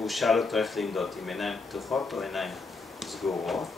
הוא שאל אותו איך למדוד, עם עיניים פתוחות או עיניים סגורות.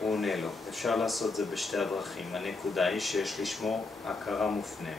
הוא עונה לו, אפשר לעשות את זה בשתי הדרכים. הנקודה היא שיש לשמור הכרה מופנמת.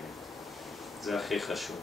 זה הכי חשוב.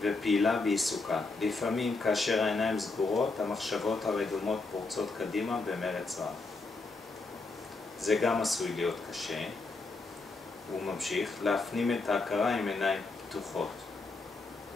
ופעילה בעיסוקה. לפעמים כאשר העיניים סגורות, המחשבות הרדומות פורצות קדימה במרץ רב. זה גם עשוי להיות קשה. הוא ממשיך, להפנים את ההכרה עם עיניים פתוחות.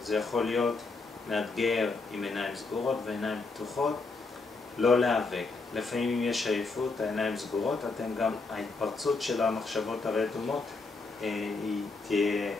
זה יכול להיות מאתגר עם עיניים סגורות ועיניים פתוחות, לא להיאבק. לפעמים אם יש עייפות, העיניים סגורות, אתם גם, ההתפרצות של המחשבות הרדומות אה, היא תהיה,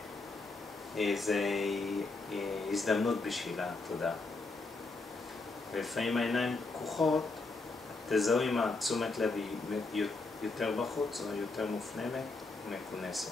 זה אה, הזדמנות בשביל התודעה. ולפעמים העיניים פקוחות, תזהו אם התשומת לב היא יותר בחוץ או יותר מופנמת, מכונסת.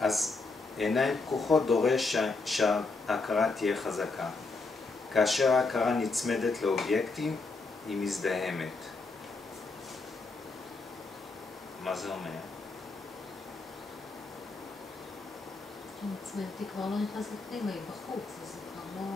אז עיניים פקוחות דורש שההכרה תהיה חזקה. כאשר ההכרה נצמדת לאובייקטים, היא מזדהמת. מה זה אומר? נצמדת היא כבר לא נכנסת פנימה, היא בחוץ, אז זה כבר לא...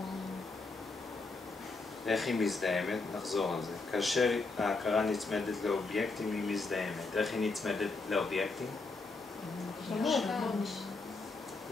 איך היא מזדהמת? נחזור על זה. כאשר ההכרה נצמדת לאובייקטים, היא מזדהמת. איך היא נצמדת לאובייקטים?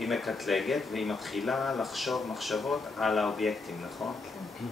היא מקטלגת והיא מתחילה לחשוב מחשבות על האובייקטים, נכון? כן.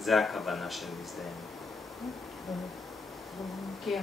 זה הכוונה של מזדהמת. כן.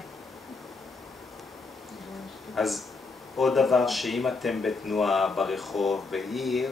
אז עוד דבר שאם אתם בתנועה, ברחוב, בעיר,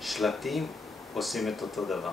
שלטים עושים את אותו דבר.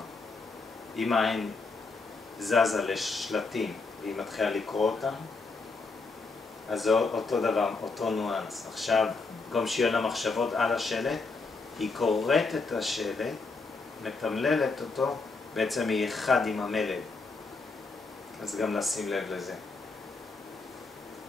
אם העין זזה לשלטים והיא מתחילה לקרוא אותם, אז זה אותו דבר, אותו ניואנס. עכשיו, גם שיהיו לה מחשבות על השלט, היא קוראת את השלט, מתמללת אותו, בעצם היא אחד עם המלט. אז גם לשים לב לזה.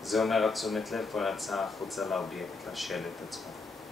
זה אומר התשומת לב פה יצאה החוצה לאובייקט, לשלט עצמו,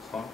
נכון?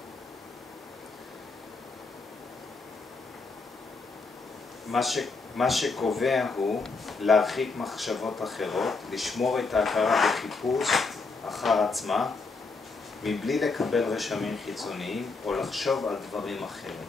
מה, ש, מה שקובע הוא להרחיק מחשבות אחרות, לשמור את ההכרה בחיפוש אחר עצמה, מבלי לקבל רשמים חיצוניים או לחשוב על דברים אחרים.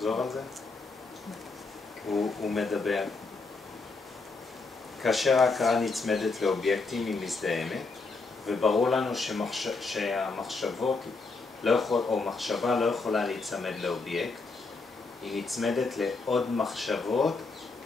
זור על זה? הוא, הוא מדבר. כאשר ההכרה נצמדת לאובייקטים היא מזדהמת, וברור לנו שמחש... שהמחשבות לא יכול, או מחשבה לא יכולה להיצמד לאובייקט, היא נצמדת לעוד מחשבות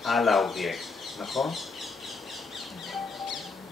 על האובייקט, נכון?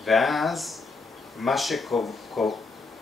ואז מה, שקובע,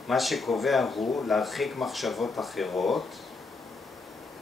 מה שקובע הוא להרחיק מחשבות אחרות,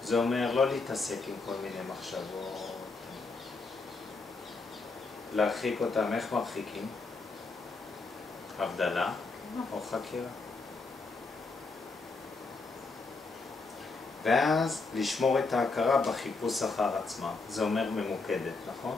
זה אומר לא להתעסק עם כל מיני מחשבות, להרחיק אותם, איך מרחיקים? הבדלה או חקירה? ואז לשמור את ההכרה בחיפוש אחר עצמה. זה אומר ממוקדת, נכון?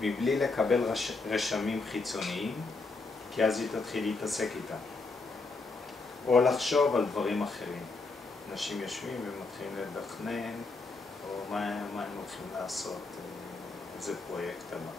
מבלי לקבל רש... רשמים חיצוניים, כי אז היא תתחיל להתעסק איתה. או לחשוב על דברים אחרים. אנשים יושבים ומתחילים לדכנן, או מה, מה הם הולכים לעשות, אה, איזה פרויקט הבא.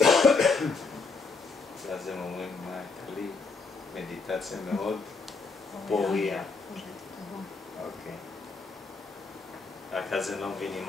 ואז הם אומרים, מה הייתה לי? מדיטציה מאוד פוריה. אוקיי. רק אז הם לא מבינים